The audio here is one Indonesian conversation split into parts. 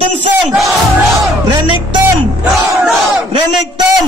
Tomson. Renekton. Renekton.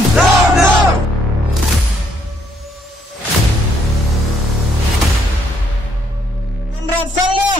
Konrad Salma.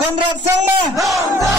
Konrad Salma.